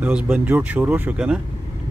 دا اوس بنجوړ شروع شو کنه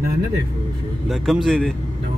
نه؟ نه دی شو شو. دا کم ځای دی؟ نو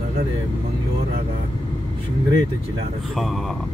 دغه دی منګلور هغه شنګرې ته چې لاره. ها.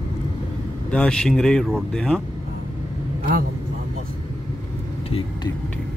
دا شنگری روډ دی ها؟ هغه ٹھیک ٹھیک ٹھیک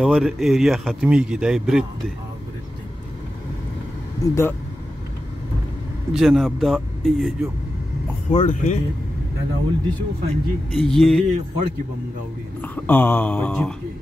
منگلور ایریا ختمی کی دا برید دی دا جناب دا یہ جو خوڑ ہے دا لاول دي شو خانجي یہ بمګاوړي آ جیب کې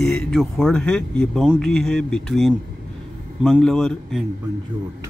یہ جو خوڑ ہے یہ باؤنڈری ہے بٹوین منگلور اینڈ بنجوٹ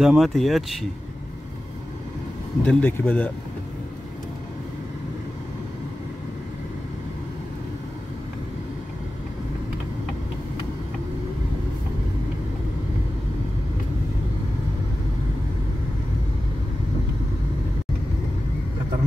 دا ماته یاد شي دلته کې به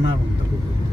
دا خطرناک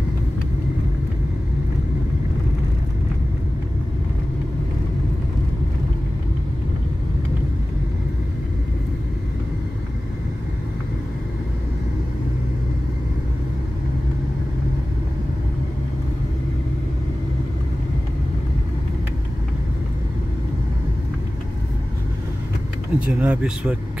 جناب اس وقت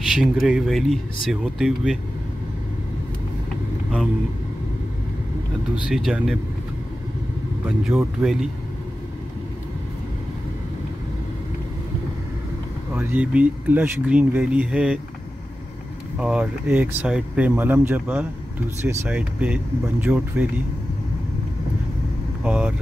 شنگرے ویلی سے ہوتے ہوئے ہم دوسری جانب بنجوٹ ویلی اور یہ بھی لش گرین ویلی ہے اور ایک سائڈ پہ ملم جبا دوسرے سائڈ پہ بنجوٹ ویلی اور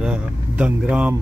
دنگرام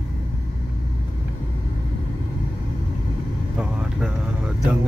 اور دنگ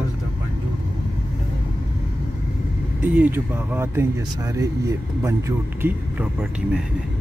یہ جو باغات ہیں یہ سارے یہ بنجوٹ کی پراپرٹی میں ہیں۔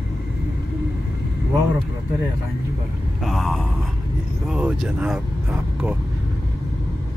او جناب آپ کو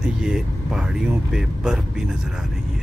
یہ پہاڑیوں پہ برف بھی نظر آ رہی ہے۔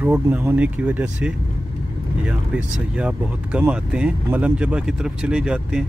روڈ نہ ہونے کی وجہ سے یہاں پہ سیاح بہت کم آتے ہیں ملم جبا کی طرف چلے جاتے ہیں۔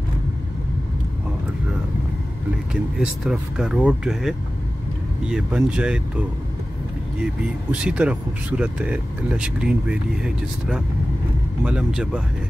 اور، لیکن اس طرف کا روڈ جو ہے، یہ بن جائے تو یہ بھی اسی طرح خوبصورت ہے۔ لش گرین ویلی ہے، جس طرح ملم جبا ہے۔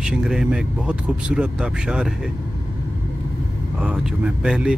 شنگرے میں ایک بہت خوبصورت آبشار ہے۔ جو میں پہلے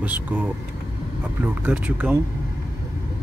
اس کو اپلوڈ کر چکا ہوں۔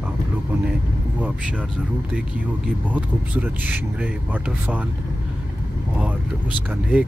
آپ لوگوں نے وہ آبشار ضرور دیکھی ہوگی۔ بہت خوبصورت شنگرے واٹر فال اور اس کا لیک،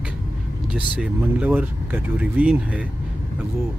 جس سے منگلور کا جو ریوین ہے، وہ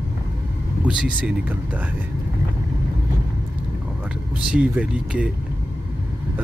اسی سے نکلتا ہے۔ اور اسی ویلی کے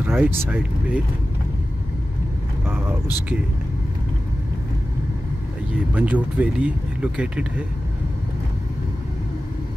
رائٹ سائڈ پہ اس کے یہ بنجوٹ ویلی لوکیٹڈ ہے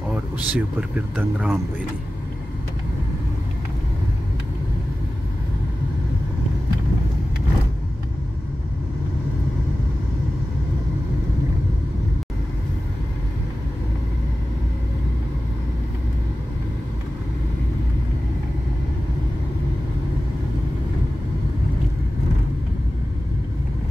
اور اس سے اوپر پھر دنگرام ویلی۔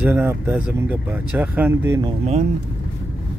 جناب دا زمونږ باچا خان دی نومان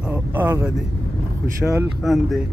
او هغه دی خوشحال خان دی.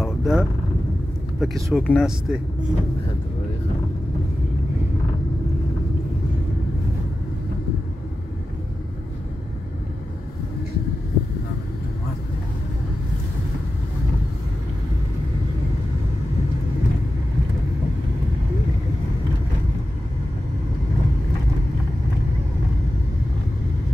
او دا پکې څوک ناست دی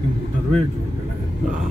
કે મોટરવે જોડ પેલા હા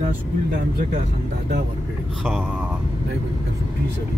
دا سکول د امزګه خندادا ورکړي ها دایو کفپی سره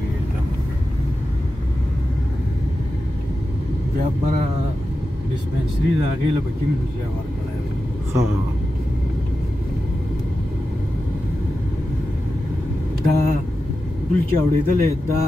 بیا پر ډیسپنسری دا غیله به کوم ځای ورکړای ها دا بل چې اورېدلې دا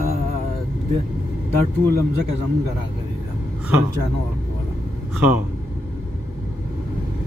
دا ټول مزکه زمونږ راغلي دا خل چانو ورکوله. ها.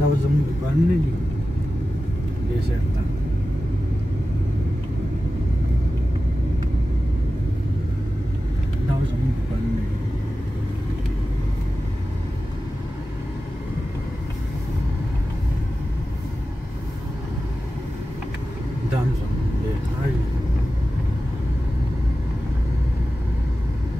دا زمونږ باندې دی دې سره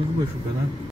Não vou jogar nada.